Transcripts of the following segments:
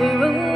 for a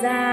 casar.